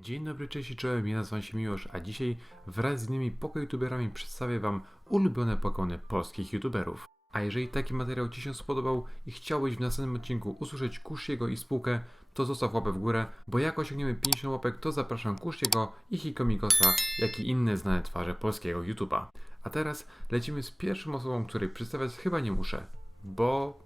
Dzień dobry, cześć i czołem, ja nazywam się Miłosz, a dzisiaj wraz z innymi pokojtuberami przedstawię Wam ulubione pokony polskich youtuberów. A jeżeli taki materiał Ci się spodobał i chciałbyś w następnym odcinku usłyszeć Kushiego i spółkę, to zostaw łapę w górę, bo jak osiągniemy 50 łapek, to zapraszam Kushiego i Hikomikosa, jak i inne znane twarze polskiego YouTube'a. A teraz lecimy z pierwszą osobą, której przedstawiać chyba nie muszę, bo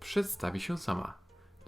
przedstawi się sama.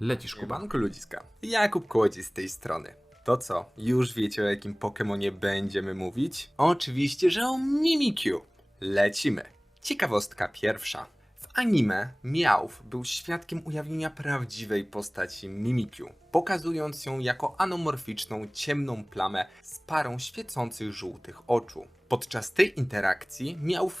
Lecisz, Kuba. Kubanku ludziska. Jakub Kłodzi z tej strony. To co, już wiecie o jakim Pokemonie będziemy mówić? Oczywiście, że o Mimikyu. Lecimy. Ciekawostka pierwsza. W anime Miałw był świadkiem ujawnienia prawdziwej postaci Mimikyu, pokazując ją jako anomorficzną, ciemną plamę z parą świecących żółtych oczu. Podczas tej interakcji Miałw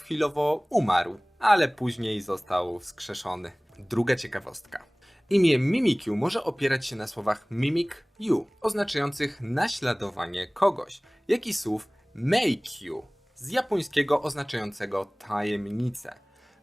chwilowo umarł, ale później został wskrzeszony. Druga ciekawostka. Imię Mimikyu może opierać się na słowach mimic you, oznaczających naśladowanie kogoś, jak i słów make you, z japońskiego oznaczającego tajemnicę.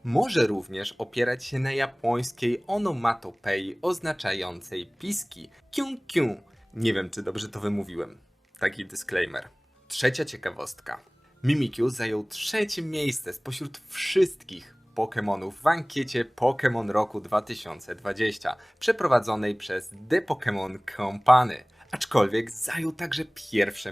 Może również opierać się na japońskiej onomatopei oznaczającej piski kiun kiun. Nie wiem, czy dobrze to wymówiłem. Taki disclaimer. Trzecia ciekawostka. Mimikyu zajął trzecie miejsce spośród wszystkich Pokémonów w ankiecie Pokémon roku 2020, przeprowadzonej przez The Pokémon Company. Aczkolwiek zajął także pierwsze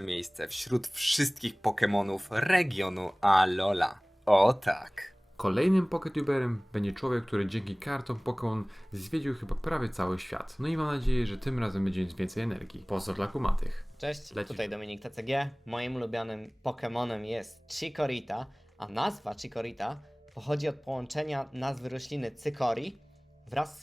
miejsce wśród wszystkich Pokémonów regionu Alola. O tak. Kolejnym poketuberem będzie człowiek, który dzięki kartom Pokémon zwiedził chyba prawie cały świat. No i mam nadzieję, że tym razem będzie mieć więcej energii. Pozdro dla kumatych. Cześć, Lecisz. tutaj Dominik TCG. Moim ulubionym Pokemonem jest Chikorita, a nazwa Chikorita pochodzi od połączenia nazwy rośliny Cykori wraz z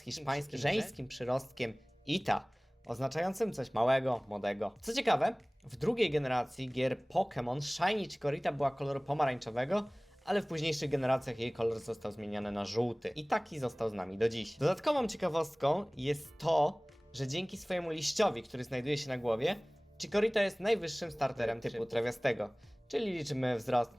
hiszpańskim żeńskim przyrostkiem Ita, oznaczającym coś małego, młodego. Co ciekawe, w drugiej generacji gier Pokémon Shiny Chikorita była koloru pomarańczowego, ale w późniejszych generacjach jej kolor został zmieniony na żółty i taki został z nami do dziś. Dodatkową ciekawostką jest to, że dzięki swojemu liściowi, który znajduje się na głowie, Chikorita jest najwyższym starterem typu trawiastego, czyli liczymy wzrost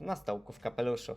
na stołku w kapeluszu.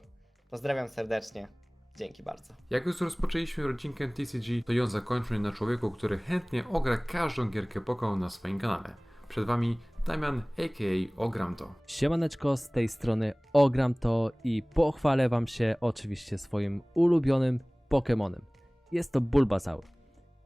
Pozdrawiam serdecznie. Dzięki bardzo. Jak już rozpoczęliśmy rodzinkę TCG, to ją zakończmy na człowieku, który chętnie ogra każdą gierkę Pokémon na swoim kanale. Przed Wami Damian, a.k.a. Ogram to. Siemaneczko, z tej strony ogram to i pochwalę wam się oczywiście swoim ulubionym Pokémonem. Jest to Bulbasaur.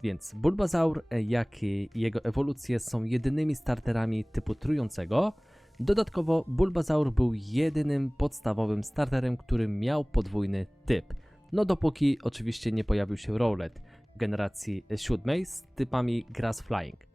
Więc Bulbasaur, e, jak i jego ewolucje są jedynymi starterami typu trującego. Dodatkowo Bulbasaur był jedynym podstawowym starterem, który miał podwójny typ. No dopóki oczywiście nie pojawił się Rowlet w generacji siódmej z typami Grass Flying.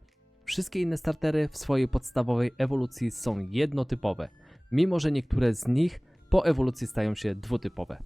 Wszystkie inne startery w swojej podstawowej ewolucji są jednotypowe, mimo że niektóre z nich po ewolucji stają się dwutypowe.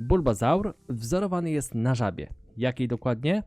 Bulbasaur wzorowany jest na żabie. Jakiej dokładnie?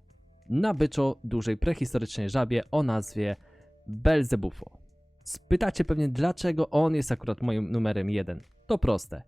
Na byczo dużej prehistorycznej żabie o nazwie Belzebufo. Spytacie pewnie dlaczego on jest akurat moim numerem jeden. To proste.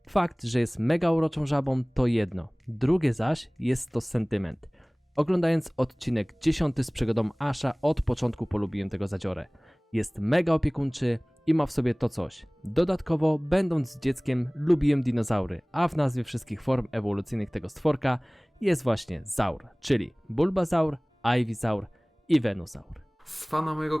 Fakt, że jest mega uroczą żabą to jedno. Drugie zaś jest to sentyment. Oglądając odcinek 10 z przygodą Asha, od początku polubiłem tego zadziorę. Jest mega opiekuńczy i ma w sobie to coś. Dodatkowo, będąc dzieckiem, lubiłem dinozaury, a w nazwie wszystkich form ewolucyjnych tego stworka jest właśnie zaur, czyli Bulbasaur, Ivysaur i Venusaur. Z fana mojego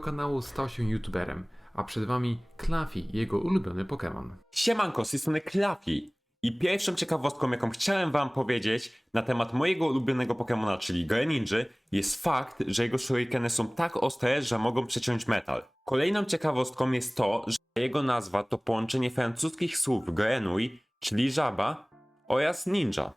kanału stał się youtuberem, a przed Wami Claffy, jego ulubiony Pokémon. Siemanko, z tej strony Klafi. I pierwszą ciekawostką, jaką chciałem wam powiedzieć na temat mojego ulubionego Pokemona, czyli Greninja, jest fakt, że jego shurikeny są tak ostre, że mogą przeciąć metal. Kolejną ciekawostką jest to, że jego nazwa to połączenie francuskich słów Grenouille, czyli żaba, oraz ninja.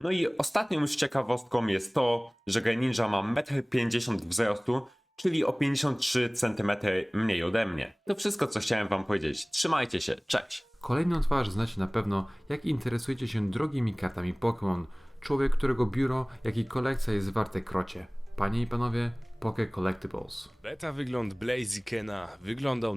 No i ostatnią już ciekawostką jest to, że Greninja ma 1,50 m wzrostu, czyli o 53 cm mniej ode mnie. To wszystko, co chciałem wam powiedzieć. Trzymajcie się, cześć! Kolejną twarz znacie na pewno, jak interesujecie się drogimi kartami Pokémon. Człowiek, którego biuro, jak i kolekcja jest warte krocie. Panie i panowie, Poké Collectibles. Beta wygląd Blazykena wyglądał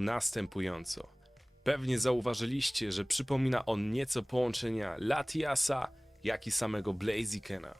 następująco. Pewnie zauważyliście, że przypomina on nieco połączenia Latiasa, jak i samego Blazykena.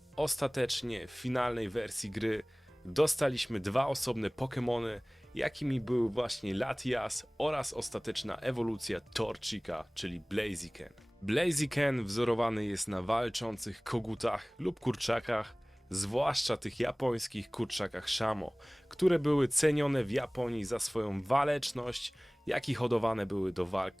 Ostatecznie w finalnej wersji gry dostaliśmy dwa osobne Pokémony, jakimi były właśnie Latias oraz ostateczna ewolucja Torchika, czyli Blaziken. Blaziken wzorowany jest na walczących kogutach lub kurczakach, zwłaszcza tych japońskich kurczakach Shamo, które były cenione w Japonii za swoją waleczność jak i hodowane były do walk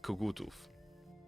kogutów.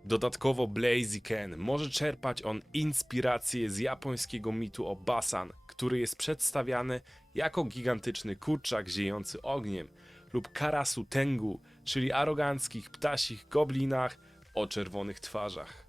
Dodatkowo Blaziken może czerpać on inspirację z japońskiego mitu o Basan, który jest przedstawiany jako gigantyczny kurczak ziejący ogniem, lub Karasu Tengu, czyli aroganckich ptasich goblinach o czerwonych twarzach.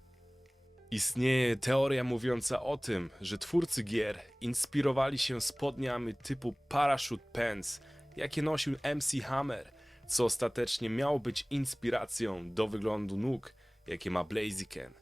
Istnieje teoria mówiąca o tym, że twórcy gier inspirowali się spodniami typu Parachute Pants, jakie nosił MC Hammer, co ostatecznie miało być inspiracją do wyglądu nóg, jakie ma Blaziken.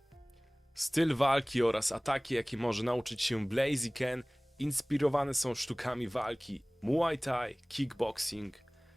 Styl walki oraz ataki, jakie może nauczyć się Blaziken, inspirowane są sztukami walki Muay Thai, kickboxing.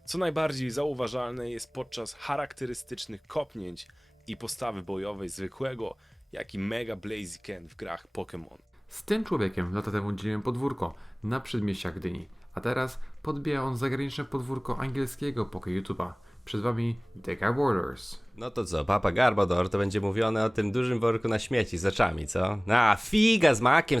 Co najbardziej zauważalne jest podczas charakterystycznych kopnięć i postawy bojowej zwykłego, jak i Mega Blaziken w grach Pokémon. Z tym człowiekiem lata temu dzieliłem podwórko na przedmieściach Gdyni, a teraz podbija on zagraniczne podwórko angielskiego poke YouTube'a. Przed wami Deca Borders. No to co, Papa Garbodor to będzie mówione o tym dużym worku na śmieci z oczami, co? A, figa z makiem,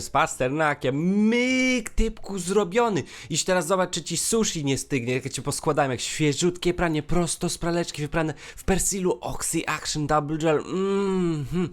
z pasternakiem, myk, typku zrobiony. Iść teraz zobacz, czy ci sushi nie stygnie, jak cię poskładałem, jak świeżutkie pranie, prosto z praleczki, wyprane w persilu Oxy Action Double Gel, mmm.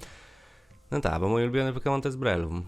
No tak, bo mój ulubiony Pokémon to jest Breloom.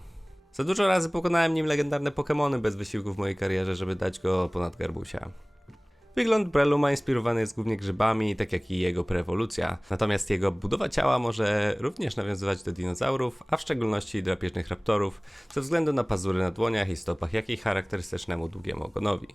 Za dużo razy pokonałem nim legendarne Pokémony bez wysiłku w mojej karierze, żeby dać go ponad garbusia. Wygląd Breluma inspirowany jest głównie grzybami, tak jak i jego preewolucja. Natomiast jego budowa ciała może również nawiązywać do dinozaurów, a w szczególności drapieżnych raptorów, ze względu na pazury na dłoniach i stopach, jak i charakterystycznemu długiemu ogonowi.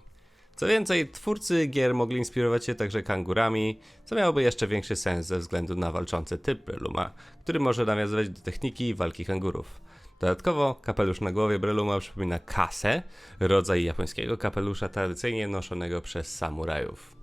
Co więcej, twórcy gier mogli inspirować się także kangurami, co miałoby jeszcze większy sens ze względu na walczący typ Breluma, który może nawiązywać do techniki walki kangurów. Dodatkowo kapelusz na głowie Breluma przypomina kasę, rodzaj japońskiego kapelusza tradycyjnie noszonego przez samurajów.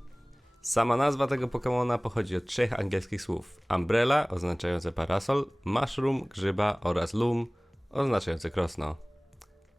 Sama nazwa tego Pokemona pochodzi od trzech angielskich słów: umbrella oznaczające parasol, mushroom grzyba oraz loom oznaczające krosno.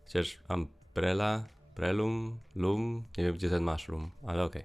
Chociaż umbrella, brelum, loom, nie wiem gdzie ten mushroom, ale okej.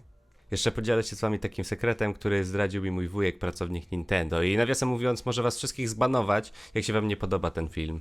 Jeszcze podzielę się z wami takim sekretem, który zdradził mi mój wujek, pracownik Nintendo. I nawiasem mówiąc, może was wszystkich zbanować, jak się wam nie podoba ten film.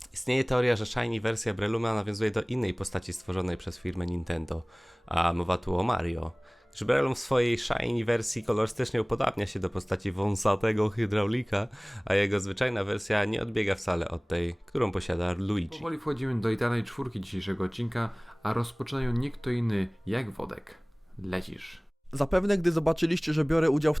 Istnieje teoria, że Shiny wersja Breluma nawiązuje do innej postaci stworzonej przez firmę Nintendo, a mowa tu o Mario. Gdyż Brelum w swojej Shiny wersji kolorystycznie upodabnia się do postaci wąsatego hydraulika, a jego zwyczajna wersja nie odbiega wcale od tej, którą posiada Luigi. Powoli wchodzimy do idealnej czwórki dzisiejszego odcinka, a rozpoczynają nie kto inny jak Wodek. Lecisz. Zapewne gdy zobaczyliście, że biorę udział w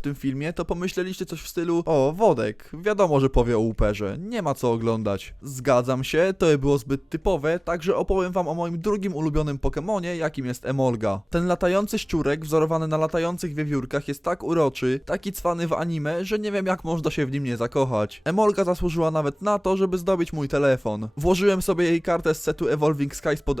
tym filmie, to pomyśleliście coś w stylu O, Wodek, wiadomo, że powie o Uperze, nie ma co oglądać. Zgadzam się, to by było zbyt typowe, także opowiem wam o moim drugim ulubionym Pokemonie, jakim jest Emolga. Ten latający szczurek, wzorowany na latających wiewiórkach, jest tak uroczy, taki cwany w anime, że nie wiem jak można się w nim nie zakochać. Emolga zasłużyła nawet na to, żeby zdobyć mój telefon. Włożyłem sobie jej kartę z setu Evolving Skies pod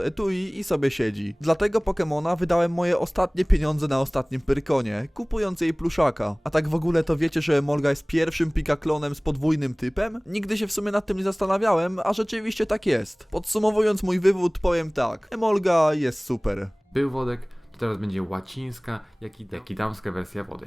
etui i sobie siedzi. Dla tego Pokemona wydałem moje ostatnie pieniądze na ostatnim Pyrkonie, kupując jej pluszaka. A tak w ogóle to wiecie, że Emolga jest pierwszym pikaklonem z podwójnym typem? Nigdy się w sumie nad tym nie zastanawiałem, a rzeczywiście tak jest. Podsumowując mój wywód, powiem tak. Emolga jest super. Był Wodek, to teraz będzie łacińska, jak i, jak i damska wersja wody.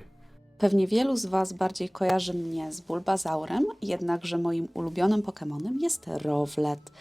Pewnie wielu z Was bardziej kojarzy mnie z Bulbazaurem, jednakże moim ulubionym Pokemonem jest Rowlet.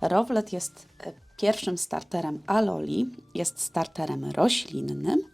Rowlet jest e, pierwszym starterem Aloli, jest starterem roślinnym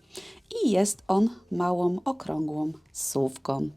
i jest on małą, okrągłą słówką.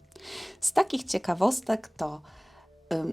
Z takich ciekawostek to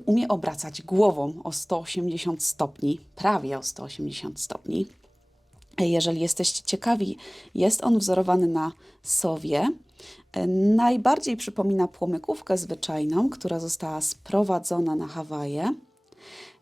umie obracać głową o 180 stopni, prawie o 180 stopni. Jeżeli jesteście ciekawi, jest on wzorowany na sowie. Najbardziej przypomina płomykówkę zwyczajną, która została sprowadzona na Hawaje.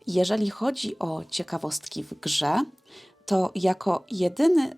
Jeżeli chodzi o ciekawostki w grze, to jako jedyny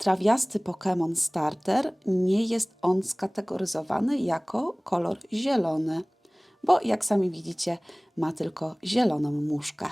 trawiasty Pokémon Starter nie jest on skategoryzowany jako kolor zielony, bo jak sami widzicie, ma tylko zieloną muszkę.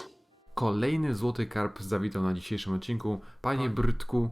Kolejny złoty karp zawitał na dzisiejszym odcinku. Panie Brytku,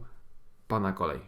pana kolej.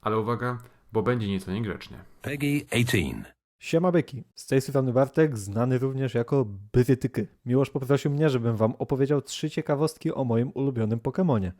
Ale uwaga, bo będzie nieco niegrzecznie. Peggy 18. Siema byki, z tej strony Bartek, znany również jako Brytyky. Miłosz poprosił mnie, żebym wam opowiedział trzy ciekawostki o moim ulubionym Pokemonie.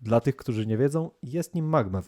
Dla tych, którzy nie wiedzą, jest nim Magmar.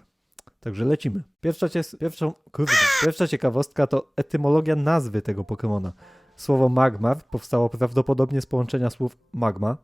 Także lecimy. Pierwsza, cies- pierwszą, kurde, pierwsza ciekawostka to etymologia nazwy tego Pokemona. Słowo Magmar powstało prawdopodobnie z połączenia słów magma,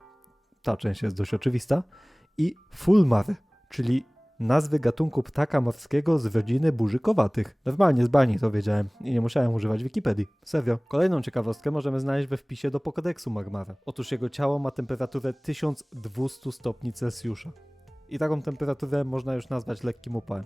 ta część jest dość oczywista, i Fulmar, czyli nazwy gatunku ptaka morskiego z rodziny burzykowatych. Normalnie z bani to wiedziałem i nie musiałem używać Wikipedii. Serio. Kolejną ciekawostkę możemy znaleźć we wpisie do Pokedexu Magmara. Otóż jego ciało ma temperaturę 1200 stopni Celsjusza. I taką temperaturę można już nazwać lekkim upałem.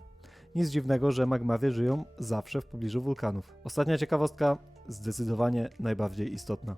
Nic dziwnego, że magmary żyją zawsze w pobliżu wulkanów. Ostatnia ciekawostka, zdecydowanie najbardziej istotna.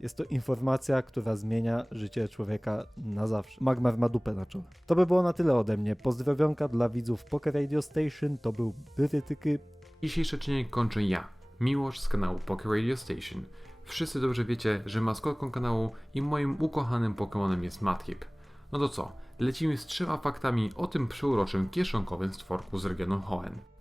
Jest to informacja, która zmienia życie człowieka na zawsze. Magmar ma dupę na czole. To by było na tyle ode mnie. Pozdrowionka dla widzów Poker Radio Station. To był Byrytyky. Dzisiejszy odcinek kończę ja, Miłosz z kanału Poké Radio Station. Wszyscy dobrze wiecie, że maskotką kanału i moim ukochanym Pokémonem jest Matkip. No to co? Lecimy z trzema faktami o tym przeuroczym kieszonkowym stworku z regionu Hoenn.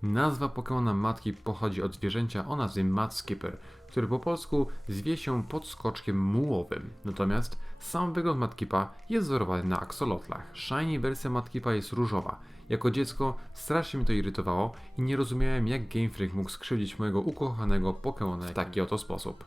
Nazwa Pokémona Matkip pochodzi od zwierzęcia o nazwie Matskipper, który po polsku zwie się podskoczkiem mułowym. Natomiast sam wygląd Matkipa jest wzorowany na axolotlach. Shiny wersja Matkipa jest różowa. Jako dziecko strasznie mnie to irytowało i nie rozumiałem jak Game Freak mógł skrzywdzić mojego ukochanego Pokémona w taki oto sposób.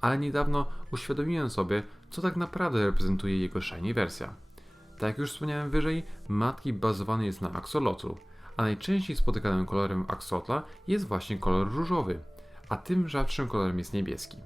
Ale niedawno uświadomiłem sobie, co tak naprawdę reprezentuje jego shiny wersja. Tak jak już wspomniałem wyżej, matki bazowany jest na axolotu, a najczęściej spotykanym kolorem axolotla jest właśnie kolor różowy, a tym rzadszym kolorem jest niebieski.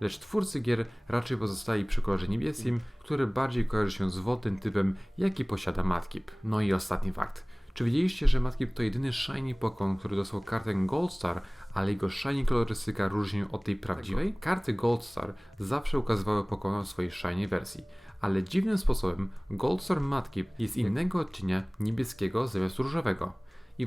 Lecz twórcy gier raczej pozostali przy kolorze niebieskim, który bardziej kojarzy się z wodnym typem, jaki posiada Matkip. No i ostatni fakt. Czy wiedzieliście, że Matkip to jedyny shiny Pokémon, który dostał kartę Gold Star, ale jego shiny kolorystyka różni od tej prawdziwej? Karty Gold Star zawsze ukazywały Pokémon w swojej shiny wersji, ale dziwnym sposobem Gold Star Matkip jest innego odcienia niebieskiego zamiast różowego. I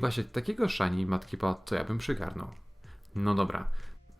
właśnie takiego shiny Matkipa to ja bym przygarnął. No dobra.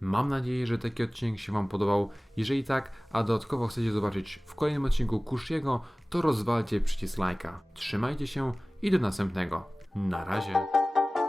Mam nadzieję, że taki odcinek się Wam podobał. Jeżeli tak, a dodatkowo chcecie zobaczyć w kolejnym odcinku Kushiego, to rozwalcie przycisk lajka. Trzymajcie się i do następnego. Na razie.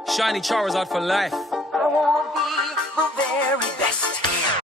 Shiny Charizard for life.